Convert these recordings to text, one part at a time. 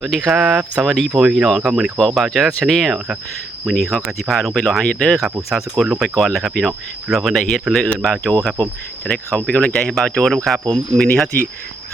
สวัสดีครับสวัสดีพ่อแม่พี่น้องครับมือนี้ขบอกบ่าวจ้าชาแนลครับมือนี้เขากติพาลงไปรอหาเฮ็ดเด้อครับผมสาวสกลลงไปก่อนเลยครับพี่น้องเพื่อว่าเพิ่นได้เฮ็ดเพิ่นเลยเอื่นบ่าวโจครับผมจะได้เขาเป็นกำลังใจให้บ่าวโจนํครับผมมือนี้เฮาสิ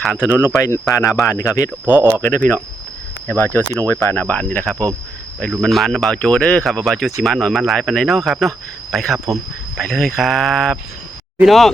ขามถนนลงไปป่านาบานนี่ครับเฮ็ดพอออกกันเด้อพี่น้องให้บ่าวโจสิลงไปป่านาบานนี่แหละครับผมไปหลุ้นมันมันนะบ่าวโจเด้อครับบ่าวโจสิมันหน่อยมันหลายปานใดเนาะครับเนาะไปครับผมไปเลยครับ พี่น้อง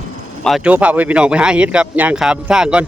บ่าวโจพาไปพี่น้องไปหาเฮ็ดครับย่างขามทางก่อน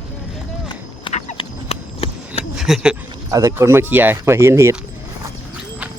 เอาแต่คนมาเคลียร์มาเห็นเห็ด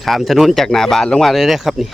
ขามถนนจากหน้าบ้านลงมาเลยนะครับนี่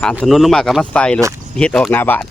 ขามถนนลงมากับมาใส่รถเห็ดออกหน้าบ้าน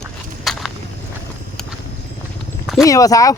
นี่วะสาว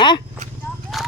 ฮะ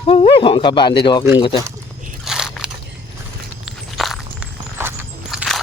โอ้ยห้องเข้าบ้านได้ดอกหนึงก็จะ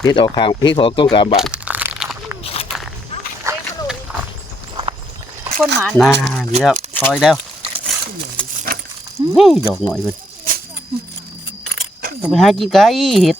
เห็ดออกข้างเห็ดออกตรงกลางบ้านคนหาน่าดีแล้วพออีกแล้วนี่ ดอกหน่อยเพิ่นต้องไปหากินไก่เห็ด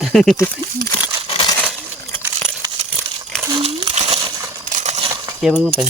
เกี่ยวมึงลงไป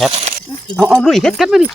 ครับเอาเอาลุยเห็ดกันไปดิ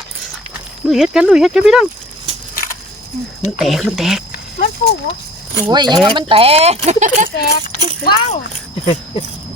ลุยเห็ดกันลุยเห็ดกันพี่น้องมันแตกมันแตกมันผูกโอ้ยยังว่ามันแตกแตกว้าว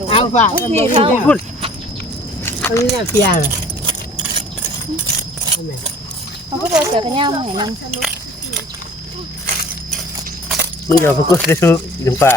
เอาฝากกันพี่บ่เขามีพุ่นเขาเนี่ยเพียเลย เขาก็โดนเสือกันย่ามาให้นั่นมึงอย่ามาพูดสนุกหนุ่มป่า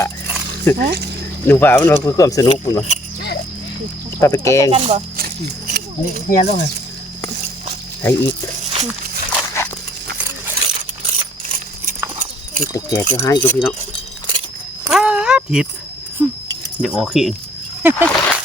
หนุ่มป่ามันมาพูดความสนุกพุ่นวะปลาไปแกงกันบ่นี่เฮียลงเลยใส่อีกนี่ตกแจกจะให้กูพี่น้องอ้าทิศเดี๋ยวออกขี้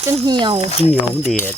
จนเหี่ยวเหนียวมันเด็ด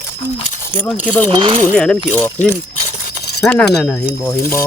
เก็บเบิ้งเก็บเบิ้งหมุนหมุนเนี่ยนั่นมันสิออกนี่ นั่นนั่นนั่นน่ะเห็นบ่เห็นบ่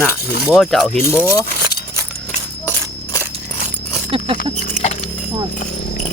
น่ะเห็นบ่เจ้าเห็นบ่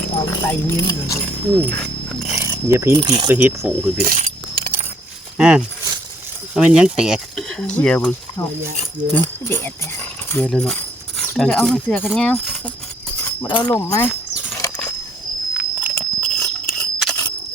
เอาไตยิ้มเลยอืมอย่าพินผีไปเฮ็ดฝูงคือพี่น้องอ่านมันเป็นหยังแตกเคลียร์เบิ่งเนี่ยเยอะเด็ดเคลียร์แล้วเนาะเดี๋ยวเอาเสือกันย่าหมดเอาหล่มมา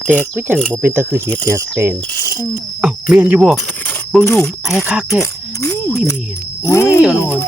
แตกก็จังบ่เป็นตะคือเฮ็ดเนี่ยเป็นอืมอ้าวแม่นอยู่บ่เบิ่งดูแตกคักแท้อุ้ยแม่นอุ้ยเอาโน่น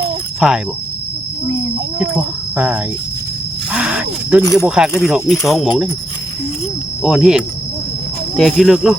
ฝ่ายบ่แม่นเฮ็ดบ่ฝ่ายฝ่ายตัวนี้จะบ่คักเด้อพี่น้องมีสองหม่องเด้ออ่อนแห้งแตกอยู่ลึกเนาะ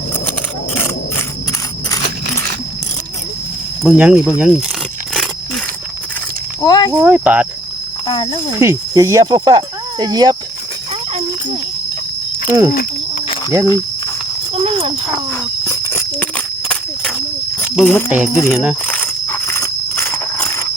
เบิ่งหยังนี่เบิ่งหยังนี่โอ้ยโอ้ยปาดปาดแล้วเว้ยพี่อย่าเหยียบพ่อป้าอย่าเหยียบอันนี้ด้วยอือเดี๋ยวนี่ก็ไม่เหมือนเทาหรอก เบิ่งมันแตกอยู่นี่นะ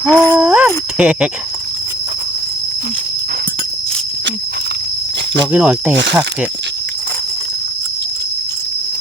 อ้าแตกดอกนี่หน่อยแตกคักแท้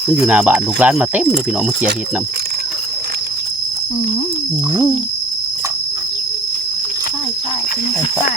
มันอยู่หน้าบ้านลูกร้านมาเต็มเลยพี่น้องมาเคลียร์เห็ดนำอืมอือใช่ใช่เป็นใช่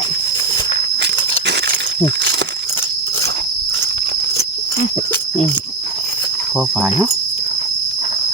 พอฝ่ายเนาะ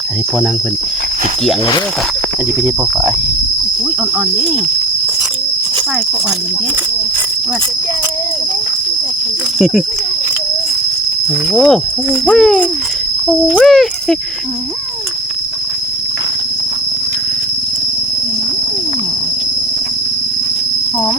อันนี้พอนางเพิ่นสิ เกี่ยงเลยเด้อครับ อันนี้เป็นที่พอฝ่ายอุ้ยอ่อนๆดิไฟก็อ่อนดีเด้ว่าโอ้โหโอ้ยโอ้ยหอม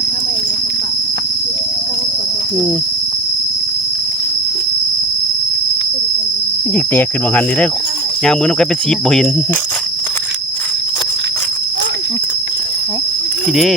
อืมยิงแตกขึ้นบางหันนี่ได้ยางมือน้ำกันเป็นสีบ่เห็น พี่เด้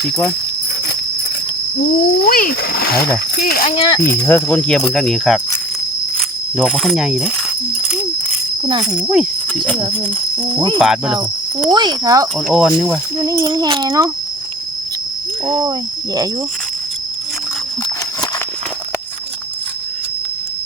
พี่ก้อนอุ้ยใช่เลยพี่อันเนี้ยพี่เธอสกคนเคลียร์เบิ่งกันนี่คักดอกมันขันใหญ่เลยคุณน่ะโอ้ยเสือเสือเพิ่นโอ้ยปาดไปเลยอุ้ยเขาอ่อนๆนี่ว่ะอยู่ในหินแห่เนาะโอ้ยแย่อยู่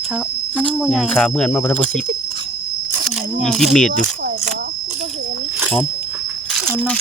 เขามันยังบ่ใหญ่ยางขาเหมือนมาประทับสิบมันใหญ่ยี่สิบเมตรอยู่ปล่อยบอที่บ่เห็นมันเนาะ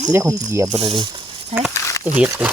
ไม่ได้คนเหยียบไปเลยดิก็เห็ดเลย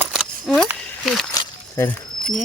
อือใช่เลยเย้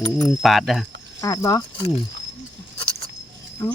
อืมปาดอะอาดบอืมอืม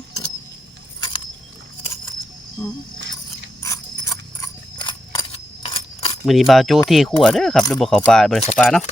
มื้อนี้บาโจเทขั่วเด้อครับด้วยบ่เขาป่าบ่ได้เข้าป่าเนาะ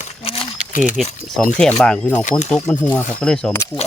ทเฮ็ดสอมแซมบ้านพี่น้องฝนตกมันหัวครับก็เลยสอมขั่ว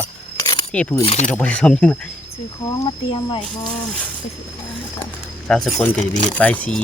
เทพื้นที่เราบ่ได้สอมนี่มาซื้อของมาเตรียมไว้พร้อมไปซื้อของมาก่อนตาวสกลก็จะไปเฮ็ดใบายสี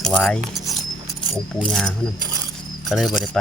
ถวายองค์ปู่ย่าเขานำก็เลยบ่ได้ไป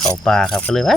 เข้าป่าครับก็เลยว่า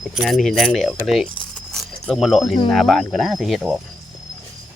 เฮ็ดงานนี่เห็นแดงแล้วก็เลยลงมาเลาะเลินหน้าบ้านก่อนนะสิเฮ็ดออก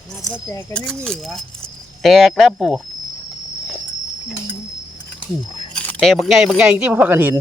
หาพ่อแจกันยังมีวะแตกแล้วปู่แตกบักใหญ่บักใหญ่ที่บ่พอกันเห็น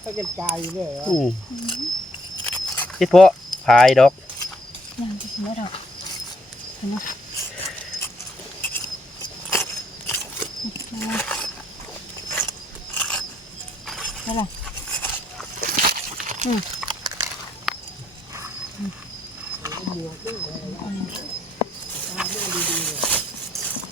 เขาจะกายอยู่เลยวะอืมเฉพาะพายดอกยังจะกินได้ดอกเห็นไหมนี่แหละ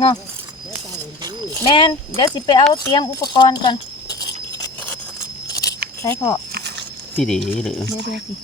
เนาะแมนเดี๋ยวสิไปเอาเตรียมอุปกรณ์ก่อน ใช้พอที่ดีหรือเดี๋ยวเดี๋ยวสิ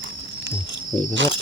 มีไปเพิ่ม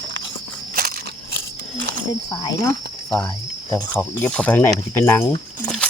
เป็นฝายเนาะฝ่าย แต่ว่าเขาเย็บเข้าไปข้างในมันจะเป็นหนัง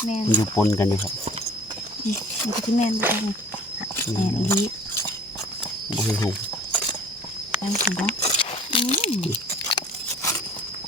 แมนมันอยู่ปนกันอยู่ครับมันก็ที่แมนบ่ได้ไงแมนอีนี้บ่ให้หูไปถึงปะอืม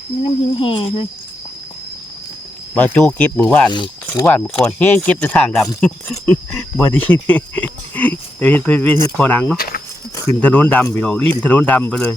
นี่น้ำหินแห่เลยบาจูเก็บมือว่านมือ ว่านมือก่อนแห้งเก็บแต่ทางดำ บ่ดีนี่แต่เห็นเพิ่นเฮ็ดพอหนังเนาะขึ้นถนนดำพี่น้องริมถนนดำไปเลย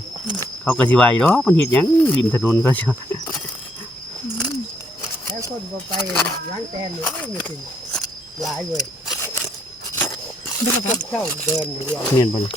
เขาก็สิว่าอยู่ดอกมันเฮ็ดหยังริมถนนก็จะแล้วคนบ่ไปล้างแตนเนี่ยไม่ถึงหลายเลยดูกคระนเข้าเดินอย่างเดียวเนียนบ่เลย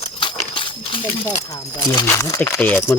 คนเข้าขามไปเนียนมันแตกๆมัน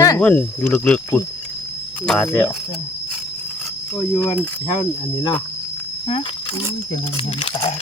นั่นมันอยู่ลึกๆพุ่นปาดแล้ว ก็อยวนแถวอันนี้เนาะฮะโอ้ยจะมันเห็นแตก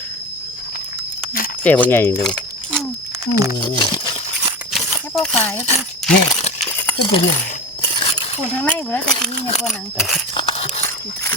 แตกบ่ใหญ่เด้ออืมโอ้แค่พอฝายก็นี่ก็เป็นอย่างปูนทางในหมดแล้วจะกินเนี่ยตัวหนัง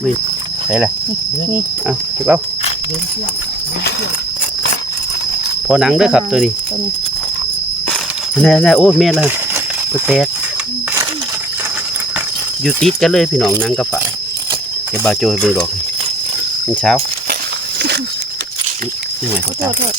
ไม่ใช่ล่ะนี่เอาเก็บเอาเดินเที่ยวพอหนังเด้อครับตัวนี้ตัวนี้แน่ๆโอ้แม่นเลยก็แตกอยู่ติดกันเลยพี่น้องหนังกับฝ่าย เดี๋ยวบาโจให้เบิ่งดอกมันเช้านี่ไงโทเขาษจ้าโทษ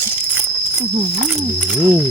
อื้อหืออืม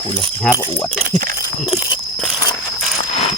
พูดเลยห้าบอวด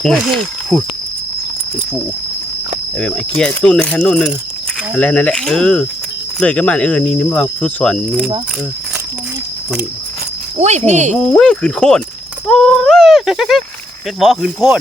อุ้ยพี่เป็นผู้แต่แบบไอ้เกียร์ตู้ในคันนู้นหนึ่งนั่นแหละนั่นแหละเออเลยกันมาเออนี่นี่มาวางฟุตสอนนู่นเออมันมีอุ้ยพี่ โอ้ยขึ้นโค่นโอ้ยเฮ็ดบ่ขึ้นโค่น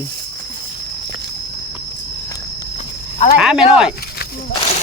อะไรหาไม่น้อย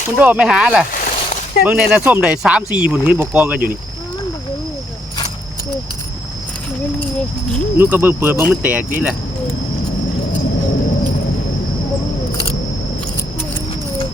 คุณโดไม่หาล่ะเบิ่งในน้ำส้มได้สามสี่หุ่นเห็นบกกองกันอยู่นี่มันบอกว่ามีแบบนี่มันมีเลยนู่นก็เบิ่งเปิดเบิ่งมันแตกนี่แหละ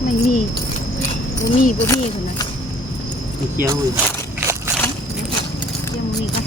ไม่มีบ่มีบ่มีคนนั้นมีเกี้ยวเลยยังบ่มีก็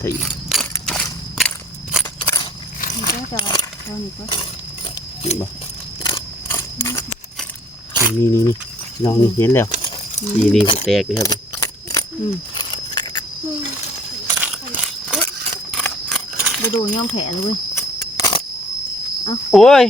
เฮ้ ยมีก็จะเอาตัวนี้ก็นี่บ่นี่นี่นี่น้องนี่เห็นแล้วนี่นี่แตกเลยครับอืมดูดูย่อมแผลเลยเว้ยโอ้ย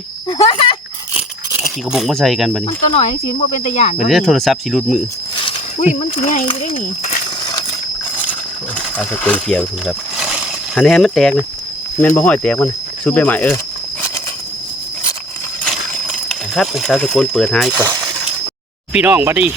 เอาขี่กระบอกมาใส่กันบัดมันี้นตัวหน่อยสิบ่เป็นตะย่านบัดนี้โทรศัพท์สิหลุดมืออุ้ยมันสิใหญ่อยู่ได้นี่เอาสกุลเกี่ยวคุณครับหันให้มันแตกนะแม่นบ่ห้อยแตกมันน่ะ สุดไปใหม่เออครับสาวสกุลเปิดให้ก่อนพี่น้องบัดนี้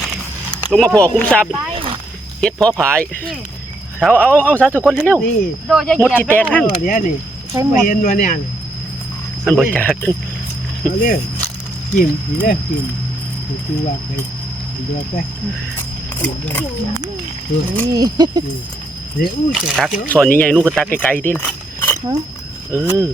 ลงมาพอคุ้มทรัพย์ไปเฮ็ดพอผายนี่เอาเอาเอาสาวสกุลเร็วนี่โดดจะเหหมดยียบสิแตกหั่นโอ้เดี๋ยวนี่ใช้หมไม่ดเห็นว่าเนี่ยนี่ๆมันบ่จักเอาเรื่องกินอีเรื่องกินกูว่าไปเดือดไปกินได้เออนี่เดี๋ยวอู้จะตักสอนใหญ่ๆนู่นก็ตักไกลๆดิล่ะฮะเออ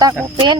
ตักบ่เป็น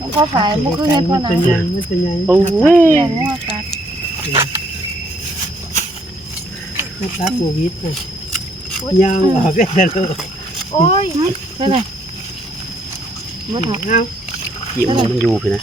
มันก็ขายบ่คือเฮ็ดพ่อมันนะเป็นยังมันเป็นยังโอ้ยแรงงัวตัดมันตัดโควิดนะยังออกได้แล้วโอ้ยไปเลยบ่ทักเอาหยิบมันอยู่พี่นะ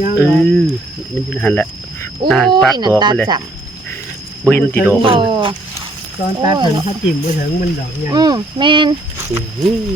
ยังเอออกอมันอยู่หันแหละอุ้อ่ายปากนั่ตันวตัมัดนเลยสับบ่เห็นติดดอกโอ้มันตอนตัดถึงเขาจิ้มมาถึงมันดอกยังอืมแม่นอื้อหือ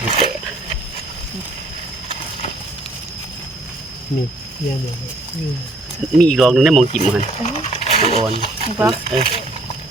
มันแต นี่เนี่ยหมดเลยนี่มีอีกดอกหนึงได้มองจิ้มมันดอกอ่อนนี่บ่เออ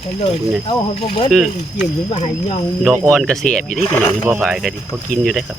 ไปเลยเอาหัวเบิร์ดไปกินหรือมาหายยองดอกอ่อนก็แซ่บอยู่ได้พี่น้องพ่อฝ่ายก็ดีพอกินอยู่ได้ครับ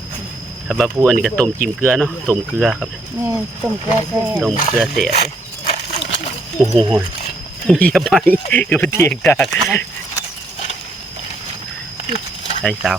ถ้าบาพูอันนี้ก็ต้มจิ้มเกลือเนาะต้มเกลือครับแม่ต้มเกลือแซ่บต้มเกลือแซ่บโอ้โหเบียบไปก็ไปเทียงตากใช่สาว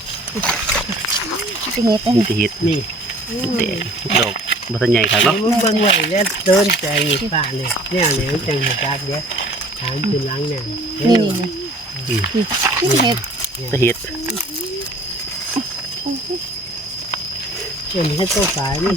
สิเฮ็ดได้นี่นี่จะเฮ็ดนี่แต่ดอก บัตรใหญ่ครับเนาะมันเบิ่งไว้แล้วเดินใจป่าเนี่ยเนี่ยเนี่ยจังหวะจักเด้ถามขึ้นหลังเนี่ยนี่นี่นะนี่สิเฮ็ดจะเฮ็ดเป็นให้ตัวฝายนี่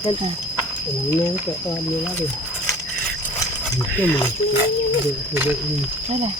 เป็นอันนี้แม่งจะอ่อนอยู่แล้วดิเจ้ามือดูดูดูได้ล่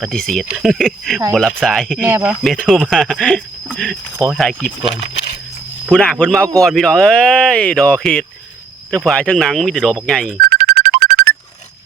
ปฏิเสธบ่รับสายแม่บ่เมโทรมาขอถ่ายคลิปก่อน ผู้หน้าเพิ่นมาเอาก่อนพี่น้องเอ้ยดอกเห็ดทั้งฝ่ายทั้งหนังมีแต่ดอกบักใหญ่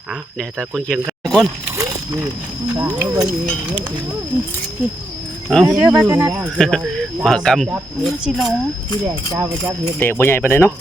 อะเนี่ยถ้าคนเคียงครับคนนี่ตาเขาวันนี้เรื่องจริงเอ้า เดี๋ยวไปกันนะมหากรรม มันสิหลงที่แรกตาประจับเห็นเตะบ่ใหญ่ปานใดเนาะ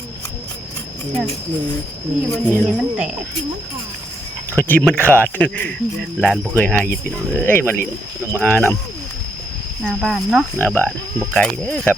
นี่นี่นี่วันนี้มันแตก เขาจิ้มมันขาดหลานบ่เคยหาเห็ดพี่น้องเอ้ยมาลินลงมาหานำหน้าบ้านเนาะหน้าบ้านบ่ไกลเด้อครับ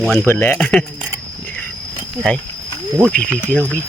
มวนเพิ่นแหล้วใช่โอ้ยพี่พี่พี่น้องพี่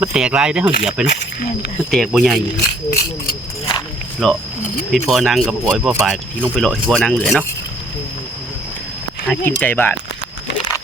มันแตกลายได้อเฮาเหยียบไปเนาะแม่นจ้ะมันแตกบ่ใหญ่เลาะพี่พอนังกับพ่อไอ้พ่อฝ่ายที่ลงไปเลาะพี่พอนังเหลือเนาะหากินไก่บ้าน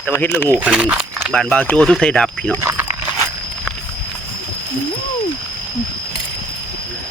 แต่ว่าเฮ็ดละโงูกันบ้านบ่าวโจทุกไทยดับพี่น้อง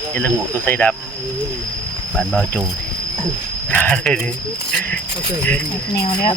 เฮ็ดละโงูทุกไทยดับบ้านบ่าวโจแนวแล้ว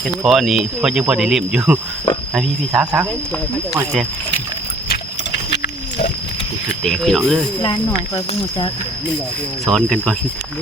เฮ็ดพอนี่พอยังพอได้เล่มอยู่ไอ้พี่พี่สาวสาวโอ้ยแตกนี่คือแตกพี่น้องเอ้ยร้านหน่อยคอยบ่ฮู้จักสอนกันก่อน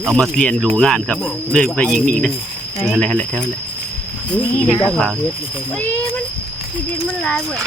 เอามาเรียนดูงานครับเรื่อยไปอีกนี่อีกนะเออนั่นแหละนั่นแหละเท่านั้นแหละนี่นะจับเห็ด ที่ดินมันลายเหมือน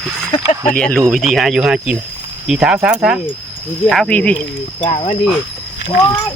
มาเรียนรู้วิธีหาอยู่หากินพี่สาวสาวสาวเอาพี่พี่ กล่าวว่านี่โอ้ย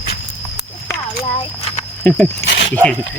สาวลาย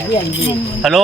เรียนดีฮัลโหล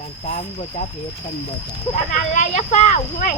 การตามบ่จับเห็ดกันบ่จับดานันลายยะเฝ้าไม่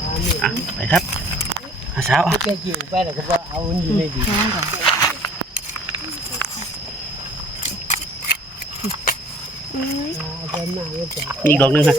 ตามนี่อะไปครับหาสาวอะแค่กิ่วไปแล้วก็บ่เอามันอยู่ในดิน น้องก่อน เอาไปหน้าก็จับ มีอีกดอกหนึงค่ะ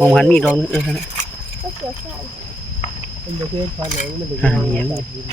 มองหันมีอีกดอกหนึงเออนั่นแหละก็เกี่ยวใส่มันบ่เคยพอหนังมันถึงเอาจับดิน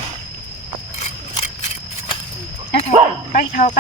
อะเท่าไปเท่าไป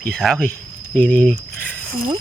พี่สาวเฮ้ยนี่นี่นี่อุ้ย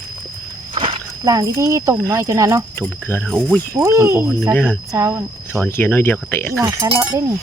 ล้างดีๆต้มหน่อยจังนั้นเนาะจุ่มเกลือนะอุ้ยอุ้ยมันอ่อนอยู่เนี่ยเช้าสอนเคียร์น้อยเดียวก็แตกหลาคาเลาะได้นี่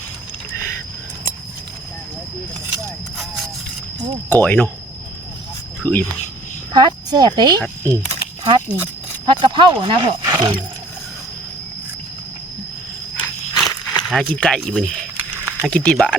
โอ้ก่อยเนาะคืออีก พัดแซ่บเด้พัดอืมพัดนี่พัดกะเพรานะพ่ออืมหากินไก่อีกบ่นี่หากินตีนบ้าน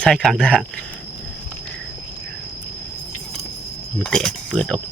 ใส่ข้างทางมันแตกเปิดออก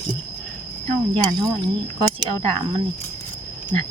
เฮาย่านเฮาอันนี้ก็สิเอาดามมันนี่นั่น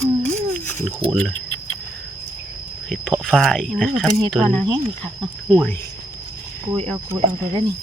อืมมันโคนเลยเห็ดเพาะฝ้ายโอ้นะยครับเป็นเห็ดตัวปลานี้นางแห้งนี่คักเนาะห่วย กุยเอากุยเอาได้แล้วนี่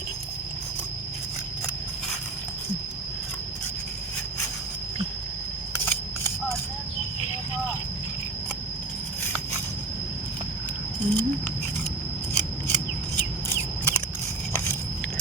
อืม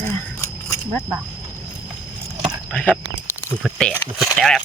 อะเบิดบ่ไปครับมันก็แตกมันก็แตก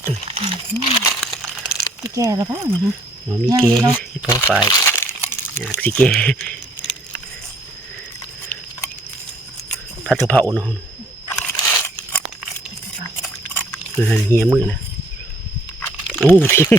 พี่แก่แล้วเปล่านี่มันมียังเกเนาะเห็ดเพาะฝ้ายอยากสิเก ผัดกะเพราเนาะเฮียมือเลยโอ้ทิ้ง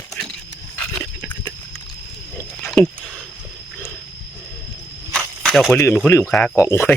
เจ้าคนลืมคนลืมค้ากล่องไว้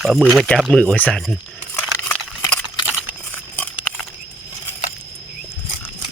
เอามือมาจับมือไว้สั่น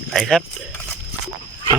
ไปครับเอา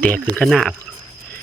แตกขึ้นข้างหน้า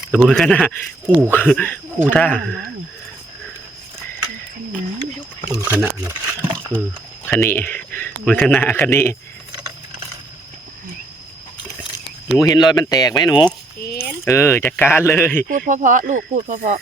เดี๋ยวผมไปข้างหน้าคู่คู่ท่า เออขนาดเนาะเออคะเนมันขนาดคะเนหนูเห็นรอยมันแตกไหมหนูเห็นเออจัดการเลย พูดเพราะๆลูกพูดเพราะ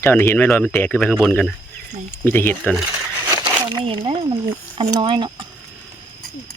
เจ้าน่ะเห็นไหมรอยมันแตกขึ้นไปข้างบนกันนะมีแต่เห็ดตัวน่ะๆเราไม่เห็นแล้วมันอันน้อยเนาะ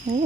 โอ้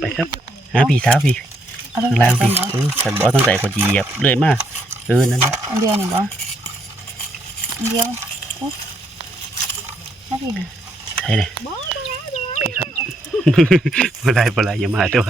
ไปครับ หาพี่สาวพี่เอาต้องข้างใส่ล่างกันพี่เหรอเออฉันบอกว่าต้องใส่คนเหยียบเรื่อยมากเออนั่นแหละอันเดียวนี่บ่อันเดียวโอ้มาพี่นี่ใช่เลยพี่ครับบ่ได้บ่ได้อย่ามาเด้อ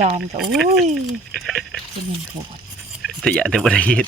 ยอมจะโอ้ยเป็นเงินโหดแต่อย่าแต่บ่ได้เฮ็ด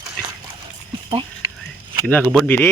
ไปขึ้นมาข้างบนพี่เดิ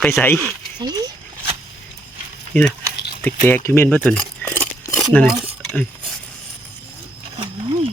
ไปใส่ใส่แตกๆอยู่เม่นบ่ตัวนี้ นั่นน่ะเอ้ยโอ้ย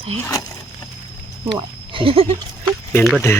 ใส่ห่วยเม่นบ่ตัว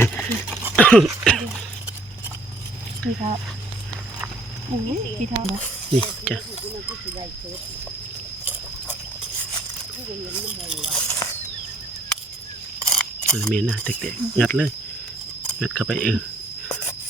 งัดเลยงัดเข้าไปเออ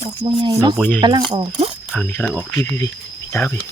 ดอกบัวใหญ่ดอเนาะกบัวใหญ่กำลังออกเนาะฝั่งนี้กำลังออกพี่พี่พี่พี่ตาพี่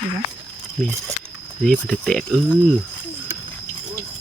ดีวะนี่นี่มันแตกๆเออ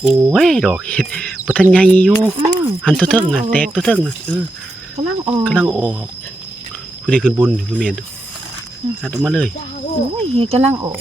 โอ้ยดอกเห็ดบ่ทันใหญ่อยู่อืมหันตัวเทิงน่ะแตกตัวเทิงน่ะเออกำลังออกกำลังออกผู้ใดขึ้นบุญนี่ผู้เมียนดูหัดออกมาเลยโอ้ยเห็ดกำลังออก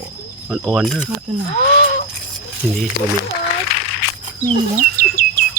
อ่อนๆเด้อมาตัวหน่อยนี่ผู้เมียนนี่วะ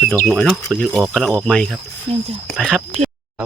เป็นดอกหน่อยเนาะส่วนยังออกกำลังออกใหม่ครับนี่จ้ะไปครับ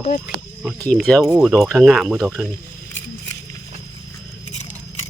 เปิดผิดเอาขีมเจ้าอู้ดอกทางงามมือดอกทางนี้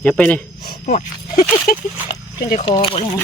อย่าไปเนี่ยจนจะคอบ่เลยนะ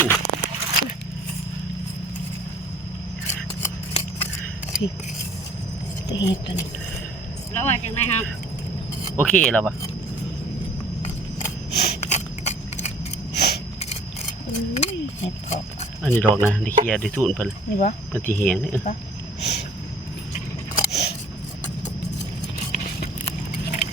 พี่จะเห็ดตัวนี้แล้วว่าจังไดครับ โอเคแล้วปะเอ้ยเห็ดเพาะ อันนี้ดอกนะได้เคลียร์ได้สูนเพิ่นเลยนี่วะเพิ่นสิแหงนี่เออปะ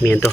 เมียนตัว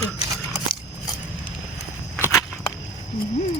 อืม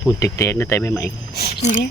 พูดแตกๆในแต่ใหม่นี่ดิ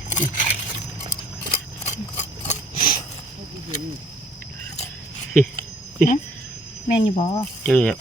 ๆแม่นอยู่บ่เจอแล้ว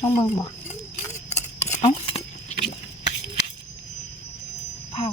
ต้องเบิ่งบ่เอ้าเผา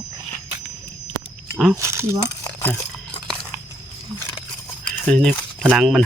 เอ้าอยู่บ่นี่ผนังมัน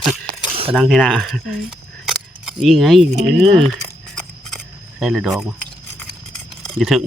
ผนังให้หน้าเออนี่ไงเออใส่เลยดอกมาอยู่ถึง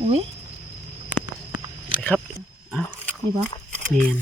อุ้ยไปครับนี่บ่เมียน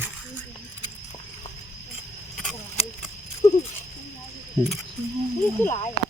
นี่คือหลายอะ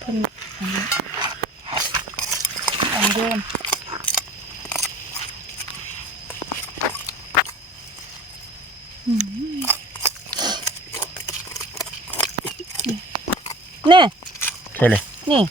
เพิ่นอันนี้อันเดิม นี่ใช่เลยนี่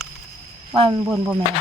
ว่ามันบนบ่แม่น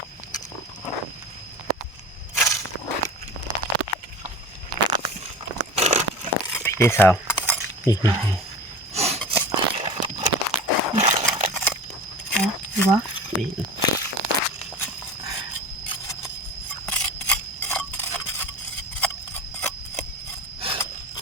พี่ได้สาวนี่นี่นี่นะอยู่บ่นี่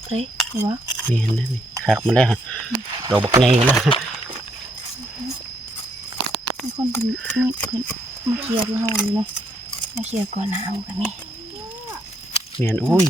เฮ้ยอยู่บ่เมียนนะนี่ขักมาแล้วดอกบักไงแล้ว มีคนเพิ่นนี่เพิ่น มาเคลียร์ที่ห้องนี่นะมาเคลียร์ก่อนหนาวกันนี่เมียนอุ้ย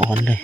อ่อนเลย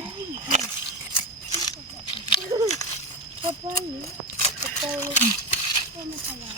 ก็ไปก็ไปก็ไม่ขนาด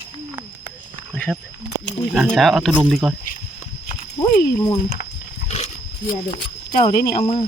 นะครับอุ้ยอะสาวเอาตัวลุมไปก่อนอุ้ยหมุนเฮียเด็กเจ้าได้นี่เอามือ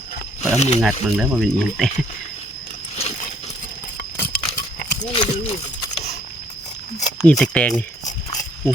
ก็เอามืองัดเบิ่งแล้วมันเป็นอีแต่เนี่ยอยู่นี่นี่แตกๆนี่ อู้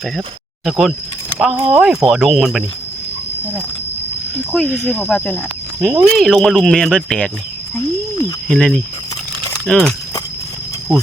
ไปครับตะโกนโอ้ยพอดงมันปะนี่นั่นแหละมันคุยซื่อๆบ่ว่าจนน่ะอุ้ยลงมาลุมเมียนเบิ่แตกนี่ไอ้เห็นเลยนี่ เออพูด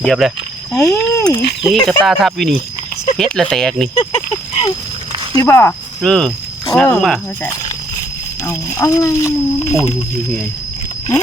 เหยียบเลยไอ้นี่กระตาทับอยู่นี่ เฮ็ดละแตกนี่พี่บ่เอองัดออกมาเออเอาเอาอะไรโอ้ยนี่ไงหึ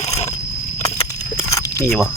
มีบ่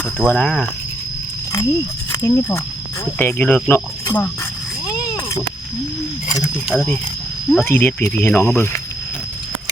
ตัวตัวนะเฮ้ยเห็นนี่บ่มันแตกอยู่เลิกเนาะบ่เอาละพี่เอาละพี่เอาทีเด็ดพี่พี่ให้น้องเขาเบิ่ง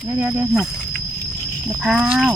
เดี๋ยวเดี๋ยวเดี๋ยวหนักมะพร้าว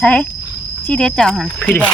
ใช่ ที่เด็ดเจ้าหันพี่เด็ด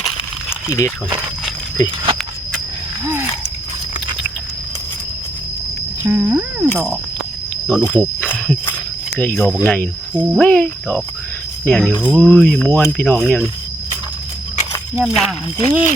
ทีเด็ดก่อนพี่หืมดอกนอนหุบเกลืออีกดอกบางไงนี่โอ้ยดอกเนี่ยนี่อุ้ยม้วนพี่น้องเนี่ยนี่ย่ำล่างอันที่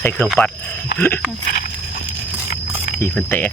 ใส่เครื่องปัดสีเพิ่นแตก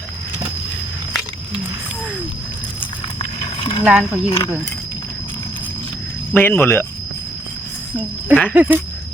ร้านเขายืนเบิ่งไม่เห็นบ่เหลือ ฮะ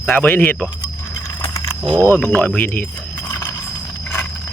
ตาบ่เห็นเห็ดบ่โอ้ยบักหน่อยบ่เห็นเห็ด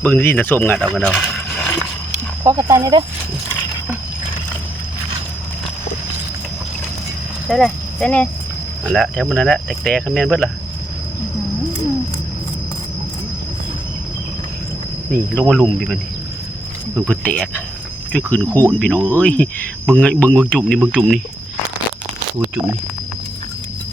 เบิ่งนี่นะส้มงัดเอากันเอาขอกระต่ายนี่เด้อได้เลยได้เนี่ยอันละแถวมันนั่นแหละแตกๆคะแม่นเบิดล่ะนี่ลงมาลุมพี่มันนี่เบิ่งเพิ่นแตกจนขึ้นโคนพี่น้องเอ้ยเบิ่งไงเบิ่งเบิ่งจุ่มนี่เบิ่งจุ่มนี่ดูจุ่มนี่อื้อหือ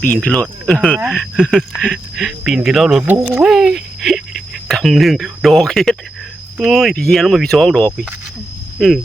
ปีนขึ้นรถเออปีนขึ้นรถรถโอ้ยกำหนึ่งดอกเฮ็ดเอ้ยพี่เฮียแล้วมาพี่สองดอกพี่อือ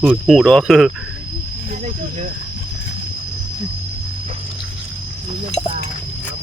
หูหูดอกเออ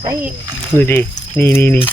ใส่อีกนี่ดินี่นี่นี่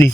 นี่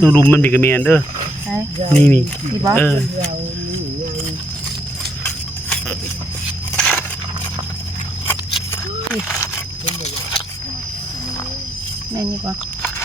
ดูลุมมันเป็นกระเมียนเด้อใส่นี่นี่ดีบ่เออ เรานี่ไง แม่นี่บ่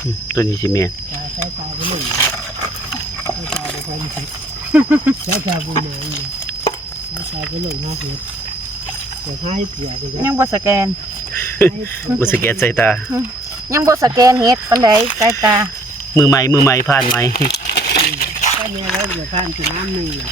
อืมตัวนี้สิเมียนตาใช้ตาไปหนึ่งใช้ตาไปคนผิดใช้ตาไปไหนใช้ตาไปหนึ่งห้าสิบจะให้เปียกเลยยังบ่สแกนมันสแกนใส่ตา ยังบ่สแกนเฮ็ดปานใดใกล้ตา มือใหม่มือใหม่ผ่านไหมถ้าเนี่ยเราเดี๋ยวผ่านที่น้ำหนึ่งอะ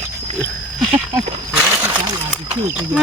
เดี๋ยวจะจ้างอาจจะชื่อไปอยู่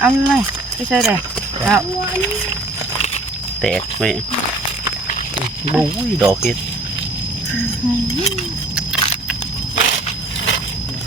เอาเลยไปใส่เลยเอาแตกไหมบุ้ยดอกเฮ็ด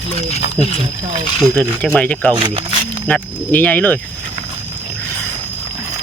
เลยเดี๋ยวเจ้ามึงตัวนี้จักไม้จักเก่าอยู่นี่งัดใหญ่ๆเลย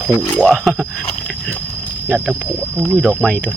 ผัวงัดตั้งผัวอุ้ยดอกไม้ตัว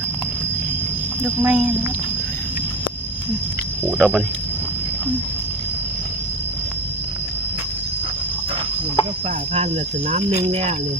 ดอกไม้นะหูดอกมันนี่ เดี๋ยวก็ฝ่าผ่านละสนามหนึ่งแล้วเลย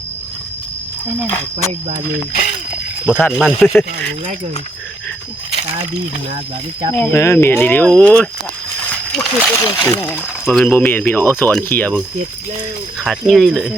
ใส่แน่เอาไปบานนี้บ่ทันมัน ก็ยังไงก็ตาดีขนาดแบบนี้จับเออเมียนนี่เดิโอ้ยบ่คือตัวเดียวกันแน่มันเป็นโบเมียนพี่น้องเอาสอนเคลียร์มึงเจ็ดแล้วขาดง่ายเลย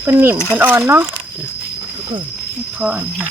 เพิ่นนิ่มเพิ่นอ่อนเนาะไม่พออันค่ะ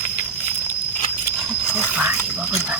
พ่อฝ่ายบ่เพิ่นว่า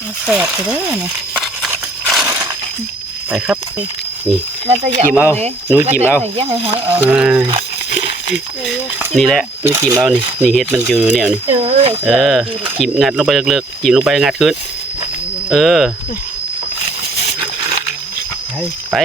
มันแสบไปเด้อเนี่ยไปครับ มันจะอยากจิ้มเอาหนูจิ้มเอา นจะย่างให้หอยออกอ่านี่แหละนี่จิ้มเอานี่นี่เฮ็ดมันอยู่แนวนี่ เออเออจิ้มงัดลงไปเลิกๆจิ้มลงไปงัดขึ้น เออใช่ไป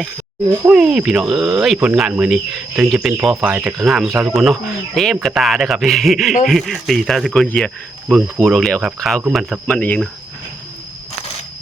โอ้ยพี่น้องเอ้ยผลงานมือนี้ถึงจะเป็นพอฝ่ายแต่ก็งามสาวทุกคนเนาะเต็มกระตาได้อครับพี่ นี่สาวทุกคนเฮียเบิ่งขูดออกแล้วครับขาวคือมันสับมันอหยังเนาะ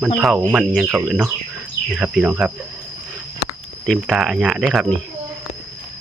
มันเผามันอหยังเขาอื่นเนาะนี่ครับ พี่น้องครับ เต็มตาอัญญะได้ครับนี่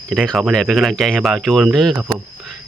จะได้เขามาแหล่เป็นกำลังใจให้บ่าวโจนเด้อครับผม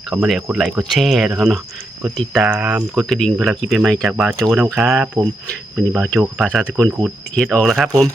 เขามาแหล่กดไลค์กดแชร์นะครับเนาะกดติดตามกดกระดิ่งเพื่อเราคลิปใหม่ๆจากบ่าวโจนะครับผมวันนี้บ่าวโจกับภาษาสกุลขูดเฮ็ดออกแล้วครับ ผม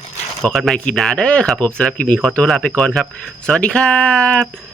พบกันใหม่คลิปหน้าเด้อครับผมสำหรับคลิปนี้ขอตัวลาไปก่อนครับ สวัสดีครับ